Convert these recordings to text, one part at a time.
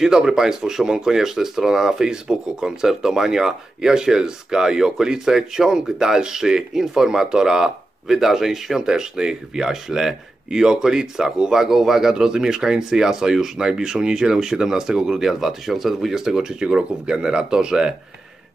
Dzień dobry Państwu, Szymon Konieczny, strona na Facebooku, Koncertomania Jasielska i okolice, ciąg dalszy informatora wydarzeń świątecznych w Jaśle i okolicach. Uwaga, uwaga, drodzy mieszkańcy Jasa, już w najbliższą niedzielę 17 grudnia 2023 roku w generatorze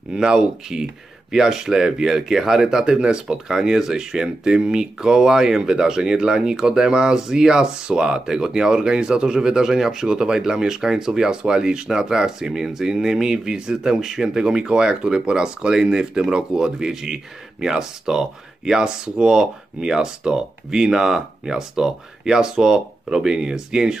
nauki w Jaśle wielkie charytatywne spotkanie ze świętym Mikołajem. Wydarzenie dla Nikodema z Jasła. Tego dnia organizatorzy wydarzenia przygotowali dla mieszkańców Jasła liczne atrakcje, m.in. wizytę świętego Mikołaja, który po raz kolejny w tym roku odwiedzi miasto Jasło, miasto wina, miasto Jasło, robienie zdjęć,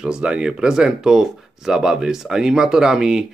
rozdanie prezentów, zabawy z animatorami,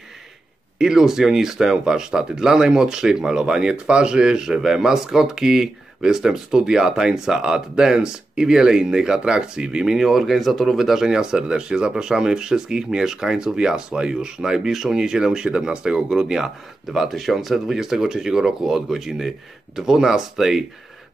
iluzjonistę, warsztaty dla najmłodszych, malowanie twarzy, żywe maskotki, występ studia tańca Ad Dance i wiele innych atrakcji. W imieniu organizatorów wydarzenia serdecznie zapraszamy wszystkich mieszkańców Jasła już w najbliższą niedzielę 17 grudnia 2023 roku od godziny 12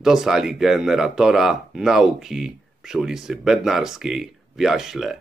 do sali generatora nauki przy ulicy Bednarskiej w Jaśle.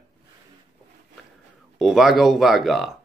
Uwaga, uwaga!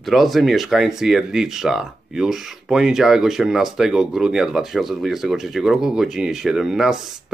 Drodzy mieszkańcy Jedlicza, już w poniedziałek 18 grudnia 2023 roku o godzinie 17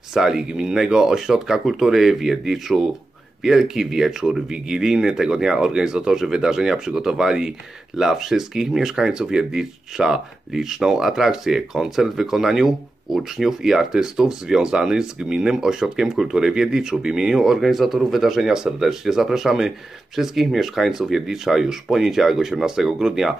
w sali Gminnego Ośrodka Kultury w Jedliczu Wielki Wieczór Wigilijny. Tego dnia organizatorzy wydarzenia przygotowali dla wszystkich mieszkańców Jedlicza liczną atrakcję. Koncert w wykonaniu uczniów i artystów związanych z Gminnym Ośrodkiem Kultury w Jedliczu. W imieniu organizatorów wydarzenia serdecznie zapraszamy wszystkich mieszkańców Jedlicza już poniedziałek 18 grudnia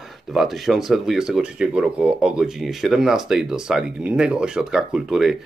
2023 roku o godzinie 17 do sali Gminnego Ośrodka Kultury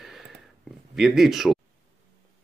w Jedliczu.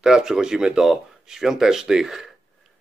Teraz przechodzimy do świątecznych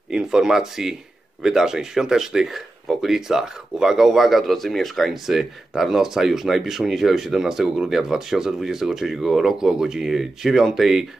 informacji, wydarzeń świątecznych w okolicach. Uwaga, uwaga, drodzy mieszkańcy Tarnowca, już najbliższą niedzielę 17 grudnia 2023 roku o godzinie 9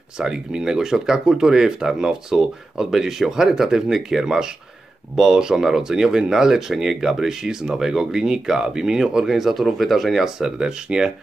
w sali Gminnego Ośrodka Kultury w Tarnowcu odbędzie się charytatywny kiermasz bożonarodzeniowy na leczenie Gabrysi z Nowego Glinika. W imieniu organizatorów wydarzenia serdecznie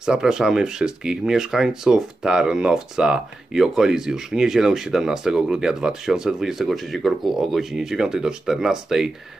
Zapraszamy wszystkich mieszkańców Tarnowca i okolic już w niedzielę 17 grudnia 2023 roku o godzinie 9 do 14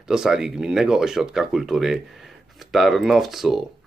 do sali Gminnego Ośrodka Kultury w Tarnowcu.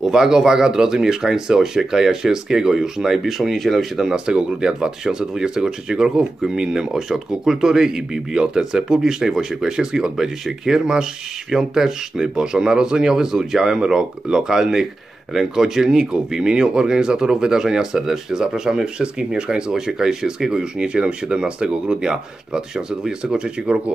Uwaga, uwaga, drodzy mieszkańcy Osieka Jasielskiego. Już w najbliższą niedzielę 17 grudnia 2023 roku w Gminnym Ośrodku Kultury i Bibliotece Publicznej w Osieku Jasielskim odbędzie się kiermasz świąteczny bożonarodzeniowy z udziałem lokalnych rękodzielników. W imieniu organizatorów wydarzenia serdecznie zapraszamy wszystkich mieszkańców Osieka Jasielskiego już niedzielę 17 grudnia 2023 roku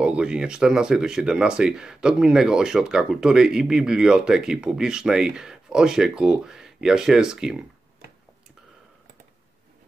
o godzinie 14 do 17 do Gminnego Ośrodka Kultury i Biblioteki Publicznej w Osieku Jasielskim.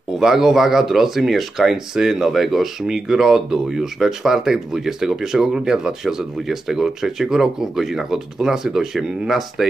Uwaga, uwaga, drodzy mieszkańcy Nowego Szmigrodu. Już we czwartek, 21 grudnia 2023 roku w godzinach od 12 do 18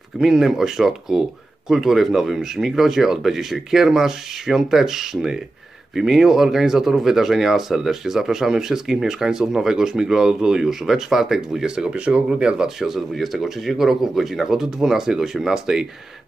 w Gminnym Ośrodku Kultury w Nowym Żmigrodzie odbędzie się kiermasz świąteczny. W imieniu organizatorów wydarzenia serdecznie zapraszamy wszystkich mieszkańców Nowego Szmigrodu już we czwartek 21 grudnia 2023 roku w godzinach od 12 do 18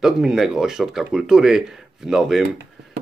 do Gminnego Ośrodka Kultury w Nowym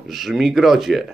Żmigrodzie.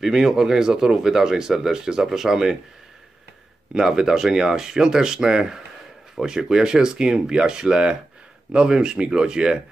W imieniu organizatorów wydarzeń serdecznie zapraszamy na wydarzenia świąteczne w Osieku Jasielskim, w Jaśle, Nowym Szmigrodzie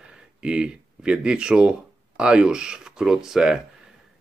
i Wiedliczu a już wkrótce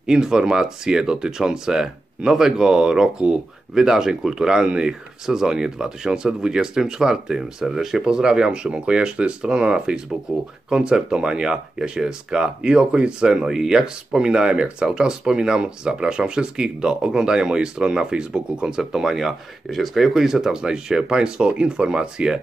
informacje dotyczące nowego roku wydarzeń kulturalnych w sezonie 2024. Serdecznie pozdrawiam, Szymon Kojeszty, strona na Facebooku Koncertomania Jasielska i okolice. No i jak wspominałem, jak cały czas wspominam, zapraszam wszystkich do oglądania mojej strony na Facebooku Koncertomania Jasielska i okolice. Tam znajdziecie Państwo informacje,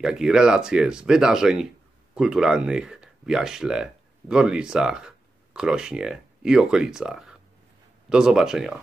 jak i relacje z wydarzeń kulturalnych w Jaśle Gorlicach, Krośnie i okolicach. Do zobaczenia.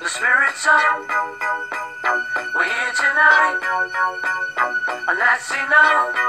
The spirit's up. We're here tonight, and that's enough.